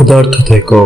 ক্ষুধার্ত থেকো,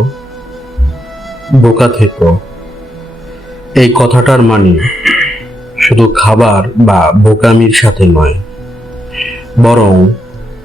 বোকা থেকো। এই কথাটার মানে শুধু খাবার বা বোকামির সাথে নয়, বরং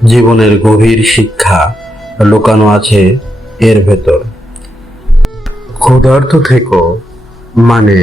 জীবনের গভীর শিক্ষা লুকানো আছে এর ভেতর। ক্ষুধার্ত থেকো মানে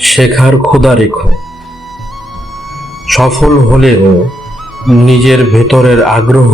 শেখার ক্ষুধা রেখো। সফল হলেও নিজের ভেতরের আগ্রহ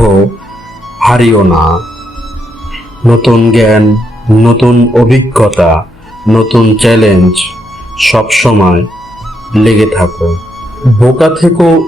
হারিও না। নতুন জ্ঞান, নতুন অভিজ্ঞতা, নতুন চ্যালেঞ্জ সবসময় লেগে থাকো। বোকা থেকো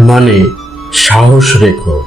মানে সাহস রেখো।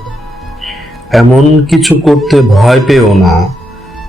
এমন কিছু করতে ভয় পেও না,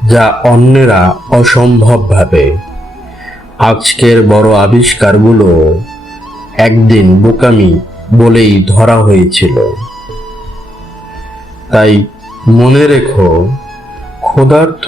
যা অন্যেরা অসম্ভব ভাবে। আজকের বড় আবিষ্কারগুলো একদিন বোকামি বলেই ধরা হয়েছিল। তাই মনে রেখো ক্ষুধার্থ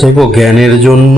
থেকো জ্ঞানের জন্য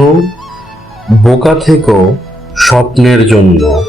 বোকা থেকো স্বপ্নের জন্য।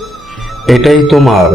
এটাই তোমার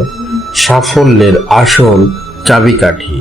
সাফল্যের আসল চাবিকাঠি।